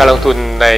การลงทุนใน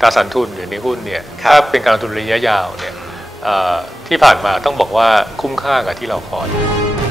ตราสารทุนหรือในหุ้นเนี่ยครับถ้าเป็นการลงทุนระยะยาวเนี่ยเอ่อที่ผ่านมาต้องบอกว่าคุ้มค่ากับที่เราคอย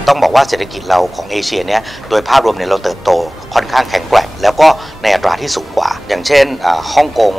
ต้องบอกว่าเศรษฐกิจเราของเอเชียเนี่ยโดยภาพรวมเนี่ยเราเติบโตค่อนข้างแข็งแกร่ง แล้วก็ในอัตราที่สูงกว่า อย่างเช่นอ่าฮ่องกง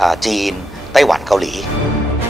อ่าจีน ไต้หวันเกาหลี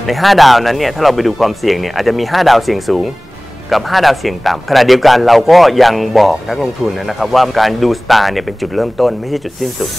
ใน 5 ดาวนั้นเนี่ยถ้าเราไปดูความเสี่ยงเนี่ยอาจจะมี 5 ดาวเสี่ยงสูงกับ 5 ดาวเสี่ยงต่ำขณะเดียวกันเราก็ยังบอกนักลงทุนนะครับว่าการดูสตาร์เนี่ยเป็นจุดเริ่มต้นไม่ใช่จุดสิ้นสุด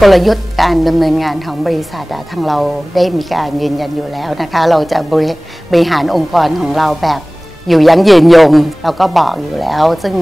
กลยุทธ์การดำเนินงานของบริษัททางเราได้มีการยืนยันอยู่แล้วนะคะ เราจะบริบรหารองค์กรของเราแบบอยู่ยั้งยืนยงเราก็บอกอยู่แล้ว ซึ่ง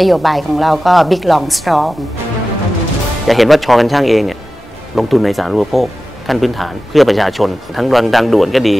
นโยบายของเราก็ Big Long Strong จะเห็นว่าชอกันช่างเองเนี่ยลงทุนในสาธารณูปโภคขั้นพื้นฐานเพื่อประชาชน ทั้งรางดังด่วนก็ดี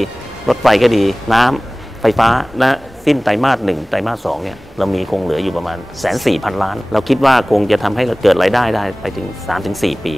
รถไฟก็ดี น้ำไฟฟ้าและสิ้นไตรมาสหนึ่งไตรมาสสองเนี่ยเรามีคงเหลืออยู่ประมาณแสนสี่พันล้าน เราคิดว่าคงจะทำให้เราเกิดรายได้ได้ไปถึง 3-4 ปี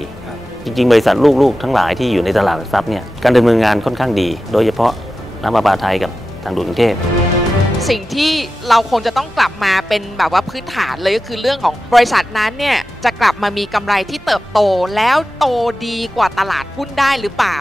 จริง ๆ บริษัทลูกๆ ทั้งหลายที่อยู่ในตลาดหลักทรัพย์เนี่ยการดำเนินงานค่อนข้างดี โดยเฉพาะน้ำประปาไทยกับทางด่วนกรุงเทพสิ่งที่เราคงจะต้องกลับมาเป็นแบบว่าพื้นฐานเลยก็คือเรื่องของบริษัทนั้นเนี่ยจะกลับมามีกำไรที่เติบโตแล้วโตดีกว่าตลาดหุ้นได้หรือเปล่า